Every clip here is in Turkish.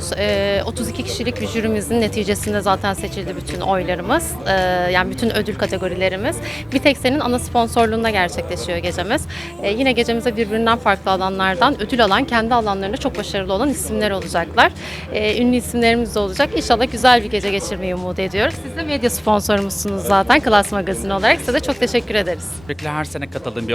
veriyoruz. Ee, 32 kişilik jürimizin neticesinde zaten seçildi bütün oylarımız. Ee, yani bütün ödül kategorilerimiz. Bir tek senin ana sponsorluğunda gerçekleşiyor gecemiz. Ee, yine gecemize birbirinden farklı alanlardan ödül alan, kendi alanlarında çok başarılı olan isimler olacaklar. Ee, ünlü isimlerimiz de olacak. İnşallah güzel bir gece geçirmeyi umut ediyoruz. Siz de medya sponsorumuzsunuz zaten Klas Magazin olarak. Size de çok teşekkür ederiz. Sürekli her sene katıldığım bir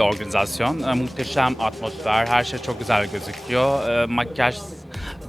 organizasyon. E, muhteşem atmosfer, her şey çok güzel gözüküyor. E, makyaj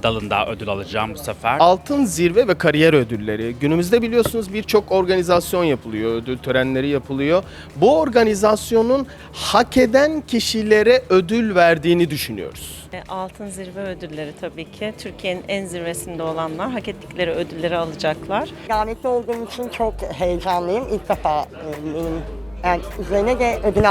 dalında ödül alacağım bu sefer. Altın zirve ve kariyer ödülleri. Günümüzde biliyorsunuz birçok organizasyon yapılıyor, ödül törenleri yapılıyor. Bu organizasyonun hak eden kişilere ödül verdiğini düşünüyoruz. E, Altın Zirve ödülleri tabii ki. Türkiye'nin en zirvesinde olanlar hak ettikleri ödülleri alacaklar. Davetli olduğum için çok heyecanlıyım. İlk defa e, benim yani üzerine de ödül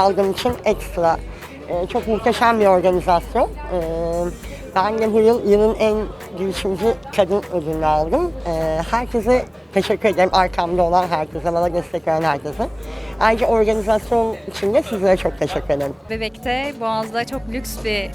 aldığım için ekstra. E, Çok muhteşem bir organizasyon. E, Ben de bu yıl yılın en girişimci kadın ödülünü aldım. E, Herkese teşekkür ederim. Arkamda olan herkese, bana destek veren herkese. Ayrıca organizasyon için de sizlere çok teşekkür ederim. Bebek'te Boğaz'da çok lüks bir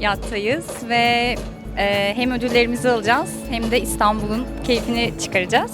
yattayız ve e, hem ödüllerimizi alacağız hem de İstanbul'un keyfini çıkaracağız.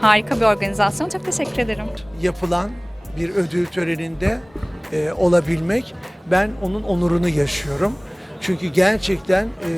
Harika bir organizasyon. Çok teşekkür ederim. yapılan bir ödül töreninde e, olabilmek ben onun onurunu yaşıyorum. Çünkü gerçekten e,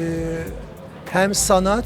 hem sanat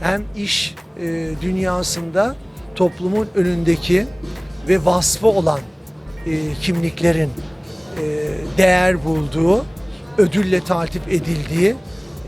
hem iş e, dünyasında toplumun önündeki ve vasfı olan e, kimliklerin e, değer bulduğu, ödülle taltip edildiği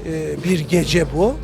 e, bir gece bu.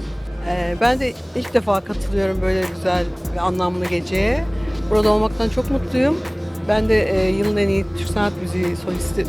Ee, Ben de ilk defa katılıyorum böyle güzel ve anlamlı geceye. Burada olmaktan çok mutluyum. Ben de e, yılın en iyi Türk Sanat Müziği solisti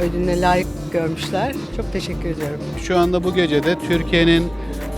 ödülüne layık görmüşler. Çok teşekkür ediyorum. Şu anda bu gecede Türkiye'nin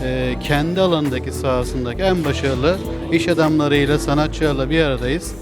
e, kendi alanındaki sahasındaki en başarılı iş adamlarıyla, sanatçılarla bir aradayız.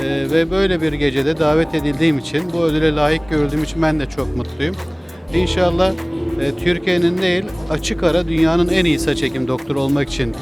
E, ve böyle bir gecede davet edildiğim için, bu ödüle layık görüldüğüm için ben de çok mutluyum. İnşallah e, Türkiye'nin değil, açık ara dünyanın en iyi saç ekim doktoru olmak için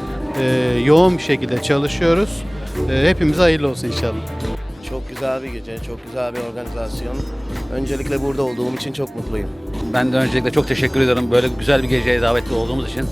e, yoğun bir şekilde çalışıyoruz. E, hepimize hayırlı olsun inşallah. Çok güzel bir gece, çok güzel bir organizasyon. Öncelikle burada olduğum için çok mutluyum. Ben de öncelikle çok teşekkür ederim böyle güzel bir geceye davetli olduğumuz için.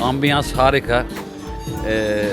Ambiyans harika. Ee,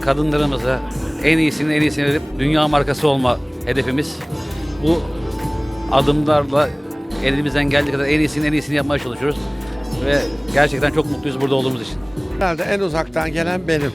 kadınlarımıza en iyisini en iyisini verip dünya markası olma hedefimiz. Bu adımlarla elimizden geldiği kadar en iyisini en iyisini yapmaya çalışıyoruz. Ve gerçekten çok mutluyuz burada olduğumuz için. Herhalde en uzaktan gelen benim.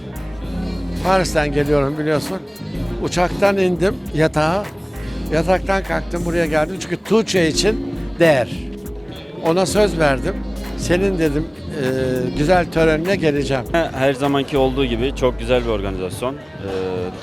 Paris'ten geliyorum biliyorsun. Uçaktan indim yatağa. Yataktan kalktım buraya geldim. Çünkü Tuğçe için değer. Ona söz verdim. Senin dedim e, güzel törenine geleceğim. Her zamanki olduğu gibi çok güzel bir organizasyon. Ee,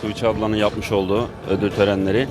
Tuğçe ablanın yapmış olduğu ödül törenleri.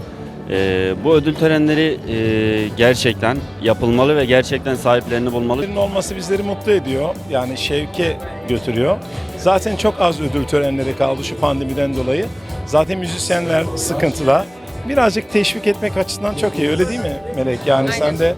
Ee, bu ödül törenleri e, gerçekten yapılmalı ve gerçekten sahiplerini bulmalı. Ödülün olması bizleri mutlu ediyor. Yani şevke götürüyor. Zaten çok az ödül törenleri kaldı şu pandemiden dolayı. Zaten müzisyenler sıkıntıda. Birazcık teşvik etmek açısından çok iyi. Öyle değil mi Melek? Yani sen de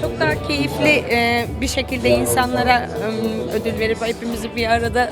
Çok daha keyifli e, bir şekilde insanlara e, ödül verip hepimizi bir arada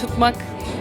tutmak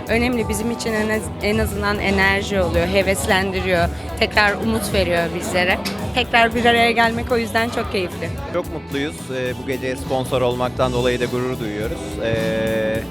önemli. Bizim için en, az- en azından enerji oluyor, heveslendiriyor, tekrar umut veriyor bizlere. Tekrar bir araya gelmek o yüzden çok keyifli. Çok mutluyuz. Ee, bu gece sponsor olmaktan dolayı da gurur duyuyoruz. Ee,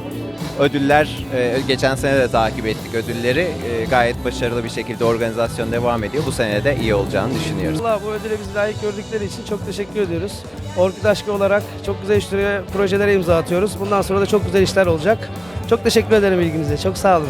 ödüller, e, geçen sene de takip ettik ödülleri. Ee, gayet başarılı bir şekilde organizasyon devam ediyor. Bu sene de iyi olacağını düşünüyoruz. Allah bu ödüle bizi layık gördükleri için çok teşekkür ediyoruz. Orkid Aşkı olarak çok güzel işlere, projelere imza atıyoruz. Bundan sonra da çok güzel işler olacak. Çok teşekkür ederim ilginize. Çok sağ olun.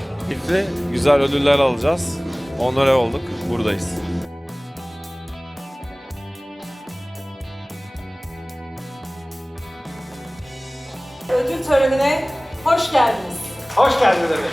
Güzel ödüller alacağız. Onore olduk. Buradayız. Ödül törenine hoş geldiniz. Hoş geldiniz efendim.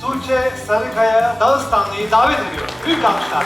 Tuğçe Sarıkaya Dağıstanlı'yı davet ediyorum. Büyük alkışlar.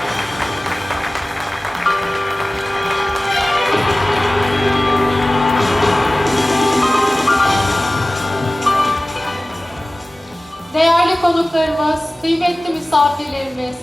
Değerli konuklarımız, kıymetli misafirlerimiz,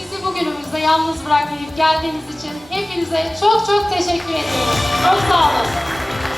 bizi bugünümüzde yalnız bırakmayıp geldiğiniz için hepinize çok çok teşekkür ediyorum. Çok sağ olun.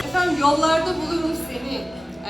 Efendim yollarda bulurum seni.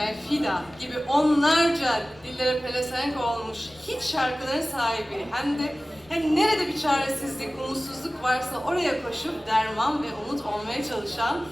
e, Fida gibi onlarca dillere pelesenk olmuş hit şarkıların sahibi hem de hem nerede bir çaresizlik, umutsuzluk varsa oraya koşup derman ve umut olmaya çalışan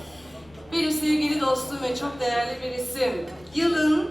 benim sevgili dostum ve çok değerli bir isim. Yılın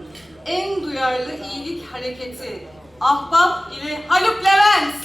duyarlı iyilik hareketi Ahbap ile Haluk Levent.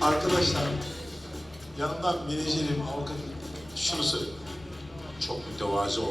Arkadaşlar, yanımdan menajerim, avukatım şunu söylüyor. Çok mütevazi olma.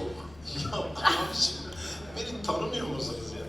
ya abiciğim, beni tanımıyor musunuz ya?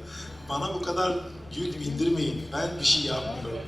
Bana bu kadar yük bindirmeyin. Ben bir şey yapmıyorum.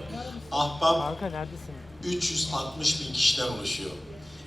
Ahbap 360 bin kişiden oluşuyor.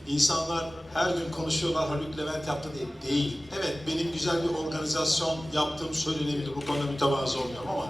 İnsanlar her gün konuşuyorlar Haluk Levent yaptı diye. Değil. Evet benim güzel bir organizasyon yaptığım söylenebilir. Bu konuda mütevazı olmuyorum ama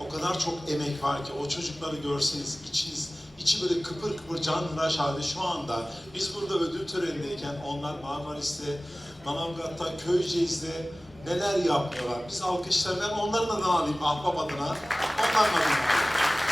o kadar çok emek var ki o çocukları görseniz içiniz içi böyle kıpır kıpır canlılar halde şu anda biz burada ödül törenindeyken onlar Marmaris'te, Manavgat'ta, Köyceğiz'de neler yapmıyorlar. Biz alkışlar ben onların adına alayım Ahbap adına. Onların adına.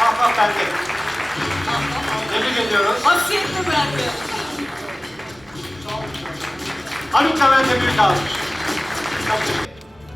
Ahbap bende. Tebrik ediyoruz. Hasiyetle bıraktı. Haluk Levent'e büyük alkış.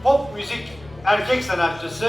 Pop müzik erkek sanatçısı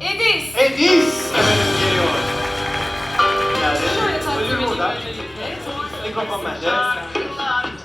Edis. Edis efendim geliyor. Yani Şöyle takdim ödül edeyim burada. öncelikle. Mikrofon bende.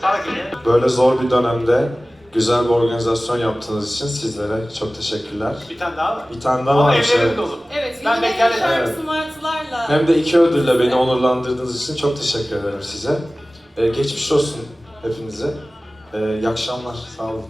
Hareket. Böyle zor bir dönemde güzel bir organizasyon yaptığınız için sizlere çok teşekkürler. Bir tane daha var. Bir tane daha Ama varmış. evlerim evet. dolu. Evet, Ben Evet. smartlarla. Hem de iki ödülle beni onurlandırdığınız için çok teşekkür ederim size. Ee, geçmiş olsun hepinize. Ee, iyi akşamlar. Sağ olun.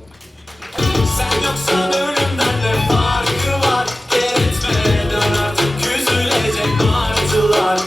Sen yoksan ölümden ne farkı var Geritmeden artık üzülecek martılar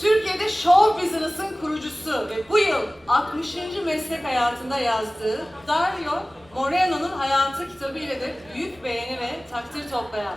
Türkiye'de show business'ın kurucusu ve bu yıl 60. meslek hayatında yazdığı Dario Moreno'nun hayatı kitabı ile de büyük beğeni ve takdir toplayan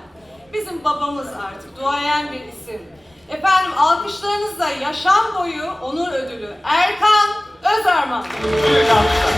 bizim babamız artık duayen bir isim. Efendim alkışlarınızla yaşam boyu onur ödülü Erkan Alkışlar.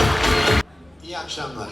İyi akşamlar.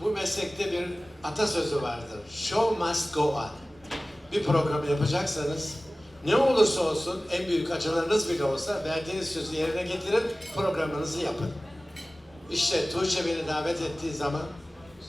Bu meslekte bir atasözü vardır. Show must go on. Bir program yapacaksanız ne olursa olsun en büyük acılarınız bile olsa verdiğiniz sözü yerine getirin, programınızı yapın. İşte Tuğçe beni davet ettiği zaman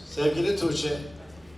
sevgili Tuğçe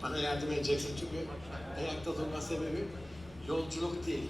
bana yardım edeceksin çünkü ayakta durma sebebi yolculuk değil.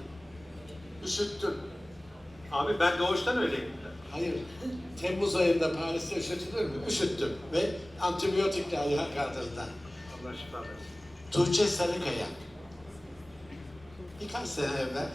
Üşüttüm. Abi ben doğuştan öyleyim. Hayır. Temmuz ayında Paris'te üşütülür mü? Üşüttüm. Ve antibiyotikle ayağa kaldırdılar. Allah şifa versin. Tuğçe Sarıkaya. Birkaç sene evvel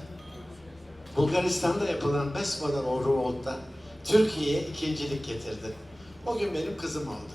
Bulgaristan'da yapılan Best Model Overworld'da Türkiye'ye ikincilik getirdi. O gün benim kızım oldu.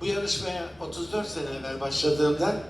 Bu yarışmaya 34 sene evvel başladığımda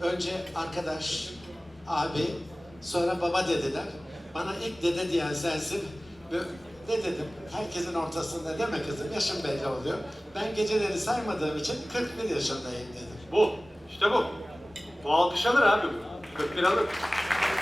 önce arkadaş, abi, sonra baba dediler. Bana ilk dede diyen sensin. Ve ne dedim? Herkesin ortasında deme kızım, yaşım belli oluyor. Ben geceleri saymadığım için 41 yaşındayım dedim. Bu. işte bu. Bu alkış alır abi. 41 alır.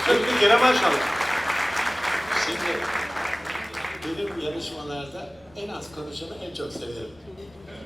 41 kere maşallah. Şimdi benim yarışmalarda en az konuşanı en çok severim.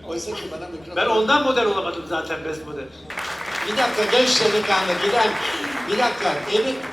Oysa ki bana mikrofon... Ben ondan model olamadım zaten best model. Bir dakika genç delikanlı giden... Bir dakika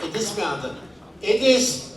Edis, mi adın? Edis!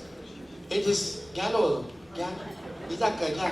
Edis gel oğlum gel. Bir dakika gel.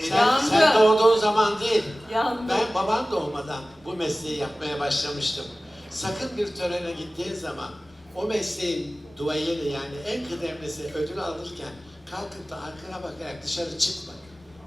Sen, Yandı. sen doğduğun zaman değil. Yandı. Ben baban doğmadan bu mesleği yapmaya başlamıştım. Sakın bir törene gittiğin zaman o mesleğin duayeni yani en kıdemlisi ödül alırken kalkıp da arkana bakarak dışarı çıkma.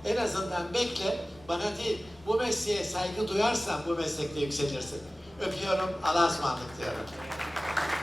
En azından bekle, bana değil, bu mesleğe saygı duyarsan bu meslekte yükselirsin. Öpüyorum, Allah'a ısmarladık diyorum.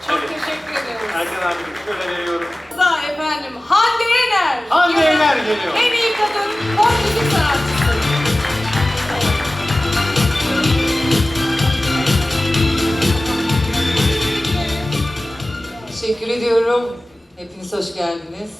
Çok teşekkür ediyoruz. Erkan abi şöyle veriyorum. Da efendim Hande Yener. Hande Yener geliyor. En iyi kadın pop müzik sanatçısı. Teşekkür ediyorum. Hepiniz hoş geldiniz.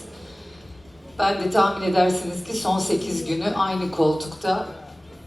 Ben de tahmin edersiniz ki son 8 günü aynı koltukta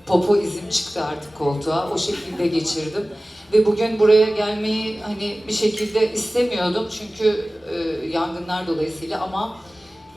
popo izim çıktı artık koltuğa. O şekilde geçirdim. Ve bugün buraya gelmeyi hani bir şekilde istemiyordum çünkü e, yangınlar dolayısıyla ama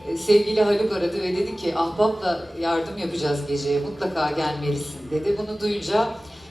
e, sevgili Haluk aradı ve dedi ki ahbapla yardım yapacağız geceye mutlaka gelmelisin dedi. Bunu duyunca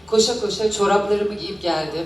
Koşa koşa çoraplarımı giyip geldim.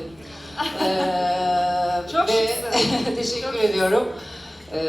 Ee, Çok ve teşekkür ediyorum. Ee,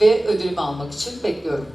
ve ödülümü almak için bekliyorum.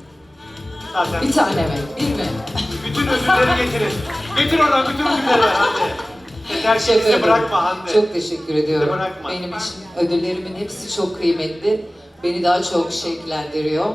Zaten Bir tane mi? Bir mi? bütün ödülleri getirin. Getir oradan bütün ödülleri Hande. Teşekkür bizi ederim. bırakma Hande. Çok teşekkür ediyorum. Bırakma. Benim için ödüllerimin hepsi çok kıymetli. Beni daha çok şevklendiriyor.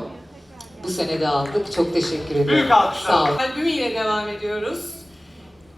Bu sene de aldık. Çok teşekkür ediyorum. Büyük alkışlar. Sağ ol. Albümüyle devam ediyoruz.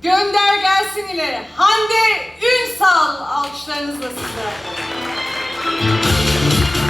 Gönder gelsin ile Hande Ünsal alkışlarınızla sizler.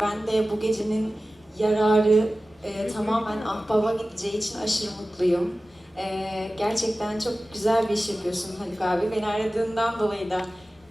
Ben de bu gecenin yararı e, tamamen Ahbap'a gideceği için aşırı mutluyum. E, gerçekten çok güzel bir iş yapıyorsun Haluk abi. Beni aradığından dolayı da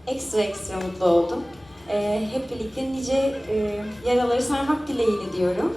ekstra ekstra mutlu oldum. E, hep birlikte nice e, yaraları sarmak dileğiyle diyorum.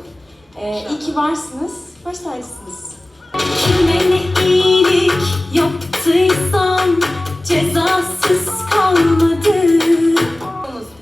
E, iyi ki varsınız, baş tacısınız. Kime ne iyilik yaptıysam cezasız kalmadı.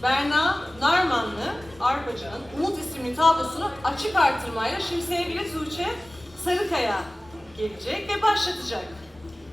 Berna Narmanlı Arpacı'nın Umut isimli tablosunu açık artırmayla şimdi sevgili Tuğçe Sarıkaya gelecek ve başlatacak.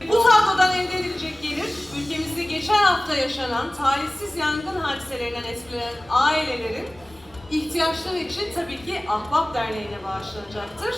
Bu tablodan elde edilecek gelir, ülkemizde geçen hafta yaşanan talihsiz yangın hadiselerinden etkilenen ailelerin ihtiyaçları için tabii ki Ahbap Derneği'ne bağışlanacaktır.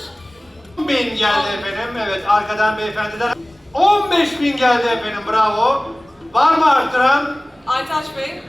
10 bin geldi efendim. Evet arkadan beyefendiden. 15 bin geldi efendim. Bravo. Var mı artıran? Aytaç Bey,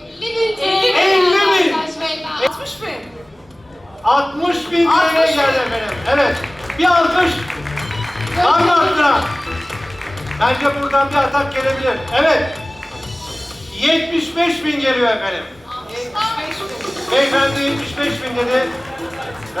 50 bin 50 bin. 60 Bey, 60 bin 60 TL geldi bin. efendim. Evet. Bir alkış. Var mı? Bence buradan bir atak gelebilir. Evet. 75 bin geliyor efendim. 75 Bey. Beyefendi 75 bin dedi.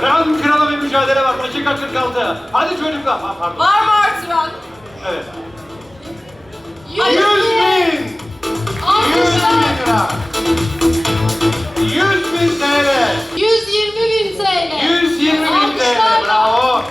Kral kralı bir mücadele var. Dakika 46. Hadi çocuklar. Ha, pardon. Var mı artıran? Evet. 100 bin. 100 bin lira. 100 bin TL. 120 bin TL. 120 bin TL. Bravo.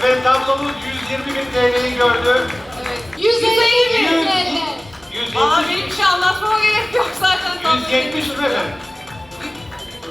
Efendim tablomuz 120 bin TL'yi gördü. 150 bin 100 TL. 170 Aa benim bir şey anlatmama gerek yok zaten. tablo 170 mi efendim?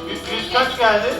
100, 100 kaç geldi?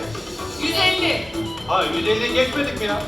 150. Ha 150 geçmedik mi ya?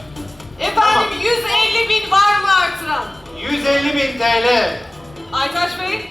Efendim 150 bin var mı artıran? 150 bin TL. Aytaç Bey?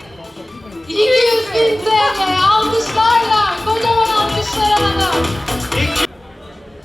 200 bin TL. Alkışlarla. Kocaman alkışlar hanım.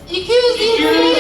225 225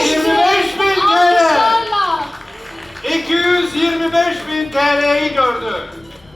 TL'yi gördü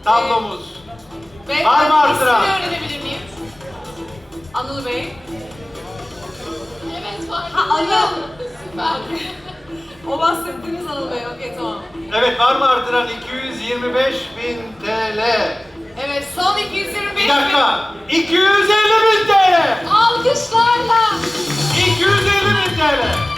tablomuz. Bey, Var mı artıran? ismini öğrenebilir miyim? Anıl Bey. Evet var. Ha Anıl. Süper. O bahsettiğiniz Anıl Bey. Okey tamam. Evet var mı artıran 225 bin TL? Evet son 225 Bir dakika. 250 bin TL. Alkışlarla. 250 bin TL.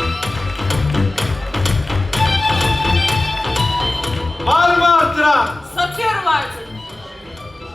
Var mı artıran? Satıyorum artık.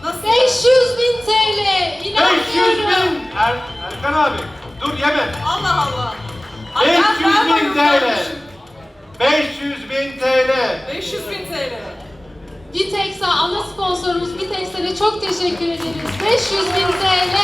Nasıl? 500 bin TL. 500 İnanmıyorum. bin. Er, Erkan abi dur yeme. Allah Allah. Ay, ben 500 bin vermiyorum TL. kardeşim. 500 bin TL. 500 bin TL. Biteksa ana sponsorumuz Biteksel'e çok teşekkür ederiz. 500 bin TL.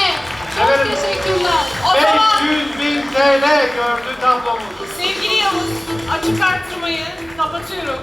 Çok Efendim? teşekkürler. O zaman 500 bin TL gördü tablomuz. sevgili Yavuz açık arttırmayı kapatıyorum.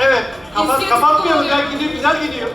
Evet, kapat, kapatmayalım ya gidiyor, güzel gidiyor.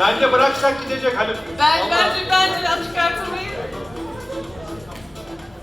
Bence bıraksak gidecek Haluk. Ben, Vallahi. bence, bence açık arttırmayı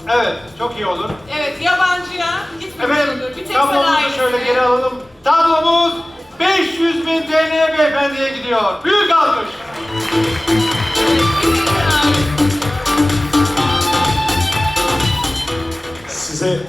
Evet, çok iyi olur. evet yabancıya gitmemiş Efendim, olur. Bir tek tablomuzu ailesine. şöyle geri alalım. Tablomuz 500 bin TL'ye beyefendiye gidiyor. Büyük alkış. Size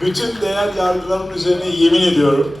bütün değer yargılarının üzerine yemin ediyorum.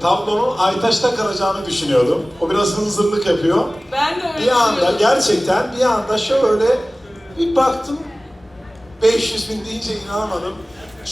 Tablonun Aytaş'ta kalacağını düşünüyordum. O biraz hınzırlık yapıyor. Ben de öyle Bir anda gerçekten bir anda şöyle bir baktım 500 bin deyince inanamadım.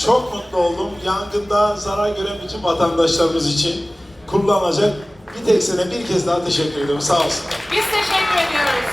Çok mutlu oldum. Yangında zarar gören bütün vatandaşlarımız için kullanılacak bir tek sene bir kez daha teşekkür ediyorum. Sağ olsun. Biz teşekkür ediyoruz.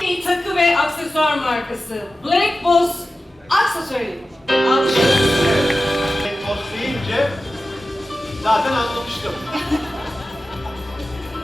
Bir takı ve aksesuar markası Black Boss Accessory. Alkışlarınızı Tost deyince zaten anlamıştım.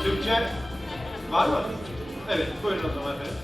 Türkçe var mı? Evet, buyurun o zaman efendim.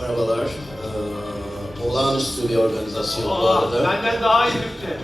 Merhabalar. Ee, olağanüstü bir organizasyon bu arada. benden daha iyi Türkçe.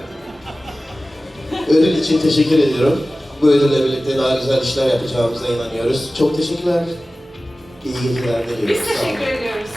Ödül için teşekkür ediyorum. Bu ödülle birlikte daha güzel işler yapacağımıza inanıyoruz. Çok teşekkürler. İyi geceler diliyoruz. Biz Sağ olun. teşekkür ediyoruz.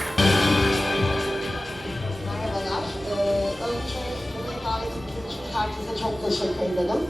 Merhabalar. Ee, önce buraya davet ettiğiniz için herkese çok teşekkür ederim.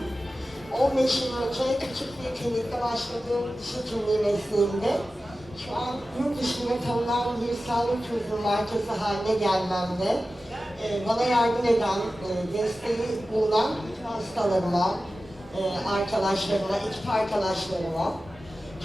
15 yıl önce küçük bir klinikte başladığım diş hekimliği mesleğimde şu an yurt dışında tanınan bir sağlık turizm merkezi haline gelmemde e, bana yardım eden, e, desteği bulunan bütün hastalarıma, e, arkadaşlarıma, ekip arkadaşlarıma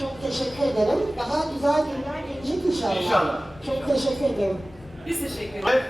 çok teşekkür ederim. Daha güzel günler gelecek inşallah. İnşallah. Çok teşekkür ederim. Biz teşekkür ederiz.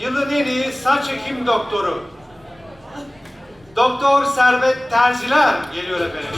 Yılın en iyi saç ekim doktoru. Doktor Servet Terziler geliyor efendim.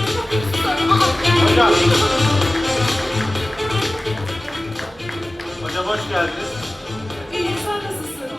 Hocam. Hocam hoş geldiniz. İyi, sen nasılsın?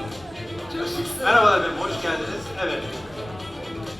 Çok şıksın. Merhabalar efendim, hoş geldiniz. Evet.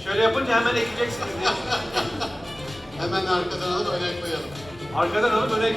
Şöyle yapınca hemen ekleyeceksiniz diye. Hemen arkadan alıp öne koyalım. Arkadan alıp öne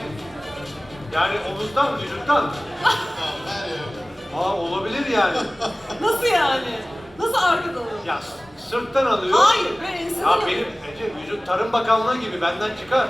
Yani omuzdan, vücuttan. Her. Aa olabilir yani. Nasıl yani? Nasıl arkada olur? Ya sırttan alıyor. Hayır, ben enseden Ya alıyorum. benim Ece vücut Tarım Bakanlığı gibi benden çıkar.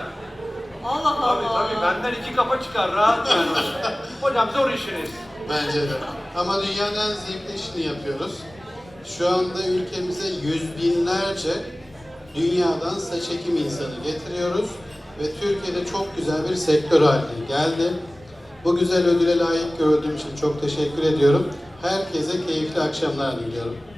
Allah Allah. Tabii tabii benden iki kafa çıkar rahat yani. Hocam zor işiniz. Bence de. Ama dünyanın en zevkli işini yapıyoruz. Şu anda ülkemize yüz binlerce dünyadan saç ekim insanı getiriyoruz. Ve Türkiye'de çok güzel bir sektör haline geldi. Bu güzel ödüle layık gördüğüm için çok teşekkür ediyorum. Herkese keyifli akşamlar diliyorum.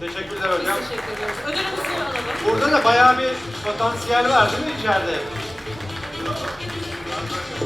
Teşekkürler hocam. Biz teşekkür ediyoruz. Ödülümüzü alalım. Burada da bayağı bir potansiyel var değil mi içeride?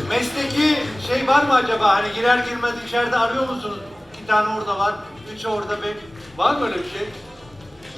Mesleki şey var mı acaba? Hani girer girmez içeride arıyor musunuz? İki tane orada var, üç orada, beş. Var mı öyle bir şey?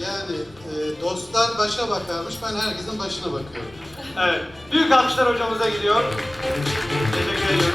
Yani e, dostlar başa bakarmış, ben herkesin başına bakıyorum. Evet. Büyük alkışlar hocamıza gidiyor. Teşekkür ediyoruz.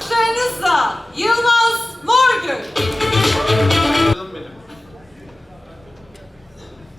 Alkışlarınızla Yılmaz Morgül.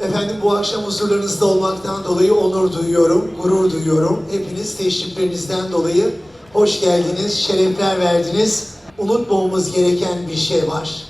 Efendim bu akşam huzurlarınızda olmaktan dolayı onur duyuyorum, gurur duyuyorum. Hepiniz teşriflerinizden dolayı hoş geldiniz, şerefler verdiniz. Unutmamamız gereken bir şey var.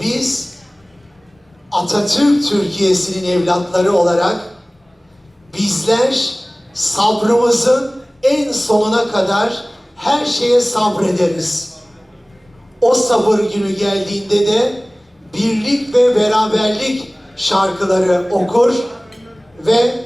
Biz Atatürk Türkiye'sinin evlatları olarak bizler sabrımızın en sonuna kadar her şeye sabrederiz. O sabır günü geldiğinde de birlik ve beraberlik şarkıları okur ve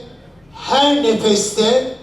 her nefeste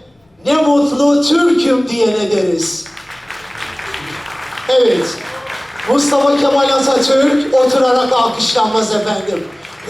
ne mutlu Türk'üm diyene deriz. Evet, Mustafa Kemal Atatürk oturarak alkışlanmaz efendim.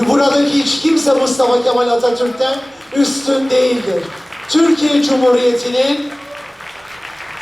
Buradaki hiç kimse Mustafa Kemal Atatürk'ten üstün değildir. Türkiye Cumhuriyeti'nin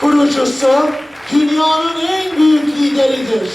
kurucusu, dünyanın en büyük lideridir.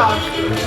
Alkışlıyoruz.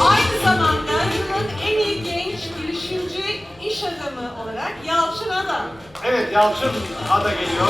Aynı zamanda yılın en iyi genç girişimci iş adamı olarak Yalçın Ada. Evet, Yalçın Ada geliyor.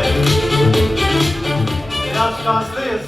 Evet. Biraz şanslıyız.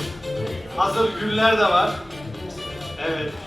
Hazır güller de var. Evet.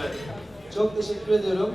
evet. Çok teşekkür ediyorum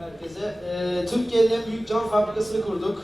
herkese. Ee, Türkiye'nin en büyük cam fabrikasını kurduk.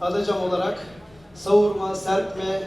Adacam olarak. Savurma, serpme,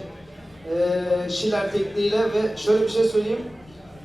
e, şiler tekniğiyle ve şöyle bir şey söyleyeyim.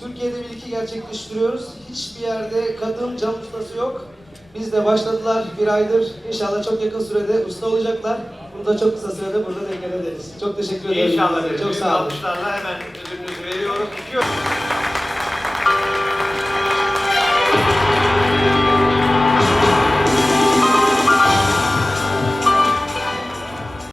Türkiye'de bir iki gerçekleştiriyoruz. Hiçbir yerde kadın cam ustası yok. Biz de başladılar bir aydır. İnşallah çok yakın sürede usta olacaklar. Bunu da çok kısa sürede burada denk ederiz. Çok teşekkür ederim. İnşallah. Çok sağ olun. alkışlarla hemen ödülünüzü veriyorum. İki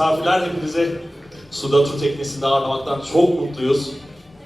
Misafirler hepinize Suda Tur Teknesi'nde ağırlamaktan çok mutluyuz.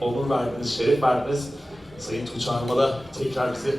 Onur verdiniz, şeref verdiniz. Sayın Tuğçe Hanım'a da tekrar bizi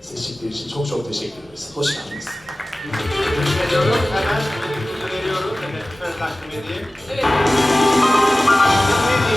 seçtikleri için çok çok teşekkür ederiz. Hoş geldiniz. Teşekkür. Hemen ödülünüzü veriyorum. Evet, şöyle takdim edeyim. Evet.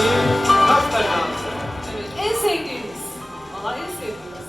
İyi pasta şansı. Evet, en sevdiğiniz. Valla en sevdiğiniz.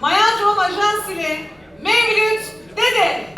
Mayadrom Ajans ile Mevlüt Dede.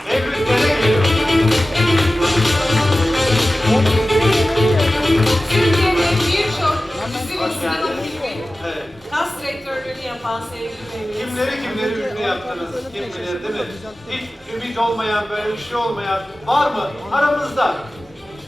Yapan sevgili Mehmet. Kimleri kimleri ünlü yaptınız, kim bilir değil mi? Hiç ümit olmayan, böyle bir şey olmayan var mı? Aramızda.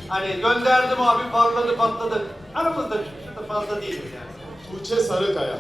Hani gönderdim abi parladı patladı. Aramızda çok fazla değiliz yani. Tuğçe Sarıkaya.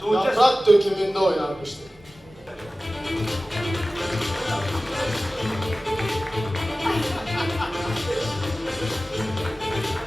Tuğçe Yaprak dökümünde oynanmıştı.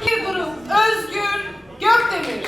Bir grup Özgür Gökdemir.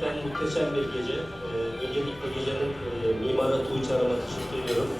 Gerçekten muhteşem bir gece. Ee, Öncelikle gecenin e, mimarı Tuğçe Hanım'a teşekkür ediyorum.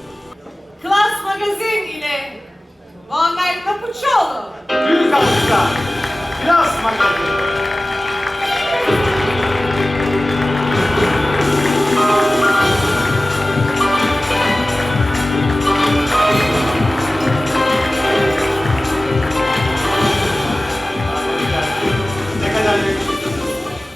Klas Magazin ile Muammer Papuçoğlu. Büyük alkışlar. Biraz magazin.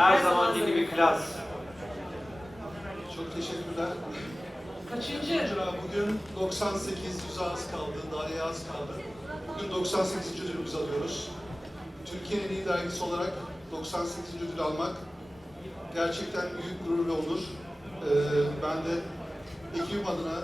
Her zamanki gibi klas. Çok teşekkürler. Kaçıncı? Bugün 98 yüze az kaldı, daha az kaldı. Bugün 98. ödülümüzü alıyoruz. Türkiye'nin en iyi dergisi olarak 98. ödül almak gerçekten büyük gurur ve onur. Ee, ben de ekibim adına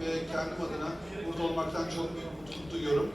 ve kendim adına burada olmaktan çok büyük mutluluk duyuyorum.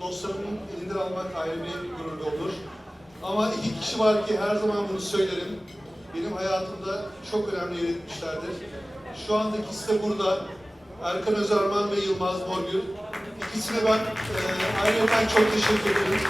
Dostlarımın elinden almak ayrı bir gurur ve onur. Ama iki kişi var ki her zaman bunu söylerim. Benim hayatımda çok önemli yer etmişlerdir. Şu anda ikisi de burada. Erkan Özarman ve Yılmaz Morgül. İkisine ben e, ayrıca çok teşekkür ederim.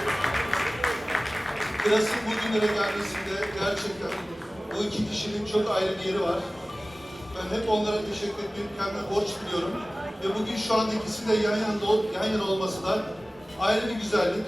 Klas'ın bugünlere gelmesinde gerçekten bu iki kişinin çok ayrı bir yeri var. Ben hep onlara teşekkür etmeyi kendime borç biliyorum. Ve bugün şu anda ikisi de yan yana, yan yana olması da ayrı bir güzellik.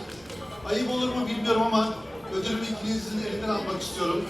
Ayıp olur mu bilmiyorum ama ödülümü ikinizin elinden almak istiyorum.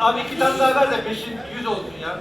Abi iki tane daha ver de peşin yüz olsun ya.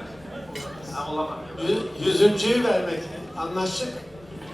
Ha, olamam. Yü- Yüzüncüyü vermek anlaştık.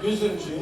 Yüzüncüyü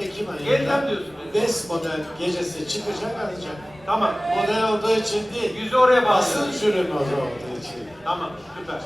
Ekim ayında diyorsun. Best Model gecesi çıkacak alacak. Tamam. Model olduğu için değil. Yüzü oraya bağlı. Basın jüri model olduğu için. Tamam, süper.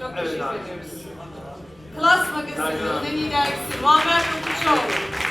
Çok Evet teşekkür abi. ediyoruz. Klas Magazin'in en iyi dergisi Muammer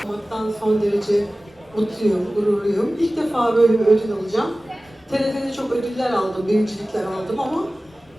olmaktan son derece mutluyum, gururluyum. İlk defa böyle bir ödül alacağım. TRT'de çok ödüller aldım, birincilikler aldım ama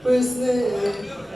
böylesine e,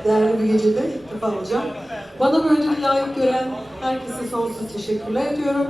değerli bir gecede ilk defa alacağım. Bana bu ödülü layık gören herkese sonsuz teşekkürler ediyorum.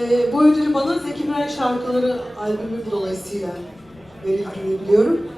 E, bu ödülü bana Zeki Müren şarkıları albümü dolayısıyla verildiğini biliyorum.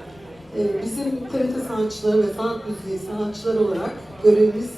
E, bizim TRT sanatçıları ve sanat müziği sanatçıları olarak görevimiz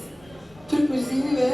Türk müziğini ve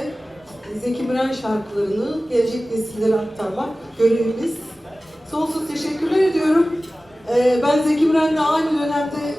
Zeki Müren şarkılarını gelecek nesillere aktarmak görevimiz. Sonsuz teşekkürler ediyorum. Ee, ben Zeki Müren'le aynı dönemde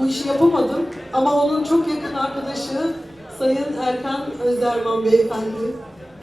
bu işi yapamadım ama onun çok yakın arkadaşı Sayın Erkan Özderman Beyefendi.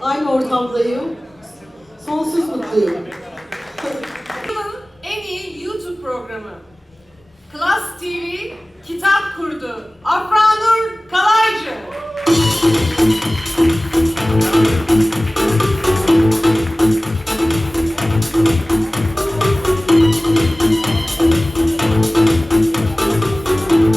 Aynı ortamdayım. Sonsuz mutluyum. Yılın en iyi YouTube programı. Klas TV kitap kurdu. Afranur Kalaycı.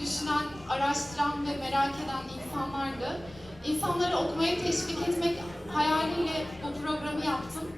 Düşünen, araştıran ve merak eden insanlardı. İnsanları okumaya teşvik etmek hayaliyle bu programı yaptım.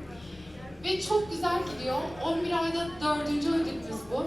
Ve çok güzel gidiyor. 11 ayda dördüncü ödülümüz bu.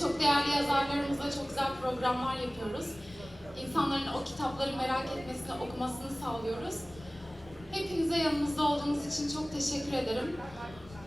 Çok değerli yazarlarımızla çok güzel programlar yapıyoruz. İnsanların o kitapları merak etmesini, okumasını sağlıyoruz. Hepinize yanımızda olduğunuz için çok teşekkür ederim.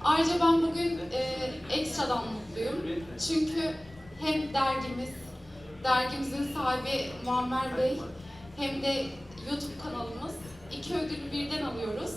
Ayrıca ben bugün e, ekstradan mutluyum. Çünkü hem dergimiz, dergimizin sahibi Muammer Bey hem de YouTube kanalımız. iki ödülü birden alıyoruz.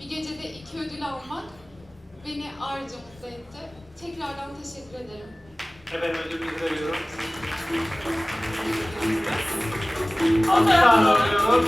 Bir gecede iki ödül almak beni ayrıca mutlu etti. Tekrardan teşekkür ederim. Hemen ödülümüzü veriyorum. Alkışlarla alıyoruz.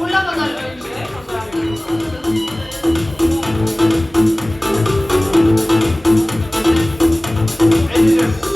Uğurlamadan önce fotoğraflarımızı Edeceğim.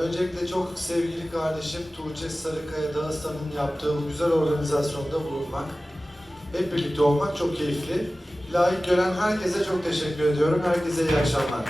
Öncelikle çok sevgili kardeşim Tuğçe Sarıkaya Dağıstan'ın yaptığı bu güzel organizasyonda bulunmak, hep birlikte olmak çok keyifli. Layık gören herkese çok teşekkür ediyorum. Herkese iyi akşamlar.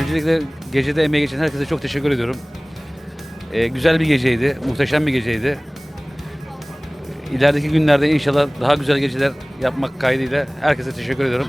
Öncelikle gecede emeği geçen herkese çok teşekkür ediyorum. Ee, güzel bir geceydi, muhteşem bir geceydi. İlerideki günlerde inşallah daha güzel geceler yapmak kaydıyla herkese teşekkür ediyorum.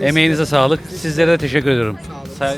Emeğinize sağlık. Sizlere de teşekkür ediyorum. Sağ-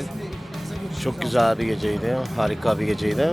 Çok güzel bir geceydi. Harika bir geceydi.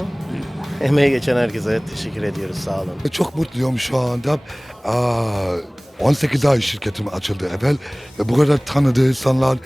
Emeği geçen herkese teşekkür ediyoruz. Sağ olun. Çok mutluyum şu anda. Aa, 18 ay şirketim açıldı evvel ve bu kadar tanıdığı insanlar e,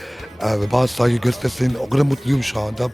ve bazı saygı göstersin o kadar mutluyum şu anda.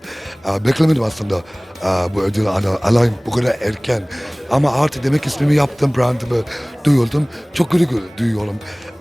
E, beklemedim aslında e, bu ödülü ala- alayım bu kadar erken. Ama artık demek ismimi yaptım, brandımı duyuldum. Çok gurur duyuyorum.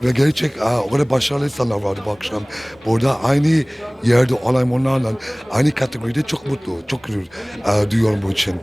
Ve gerçek o kadar başarılı insanlar vardı bu akşam. Burada aynı yerde olayım onlarla aynı kategoride çok mutlu, çok gurur duyuyorum bu için.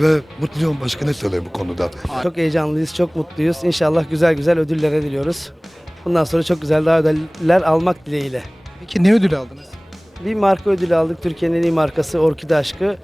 Ve mutluyum başka ne söyleyeyim bu konuda. Çok heyecanlıyız, çok mutluyuz. İnşallah güzel güzel ödüllere diliyoruz. Bundan sonra çok güzel daha ödüller almak dileğiyle. Peki ne ödül aldınız? Bir marka ödülü aldık. Türkiye'nin en iyi markası Orkide Aşkı.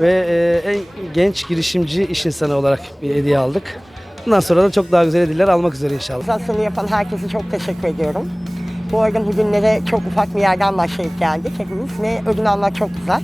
Ve e, en genç girişimci iş insanı olarak bir hediye aldık. Bundan sonra da çok daha güzel ödüller almak üzere inşallah. Organizasyonu yapan herkese çok teşekkür ediyorum. Bu arada bugünlere çok ufak bir yerden başlayıp geldik hepimiz ve ödül almak çok güzel.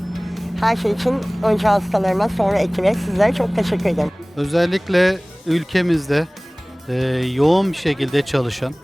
Her şey için önce hastalarıma sonra ekime sizlere çok teşekkür ederim. Özellikle ülkemizde e, yoğun bir şekilde çalışan,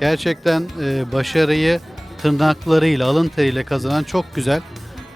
gerçekten e, başarıyı tırnaklarıyla, alın teriyle kazanan çok güzel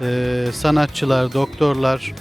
e, sanatçılar, doktorlar,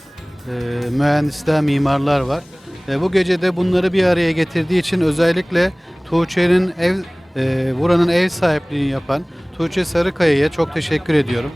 e, mühendisler, mimarlar var. E, bu gece de bunları bir araya getirdiği için özellikle Tuğçe'nin ev, e, buranın ev sahipliğini yapan Tuğçe Sarıkaya'ya çok teşekkür ediyorum.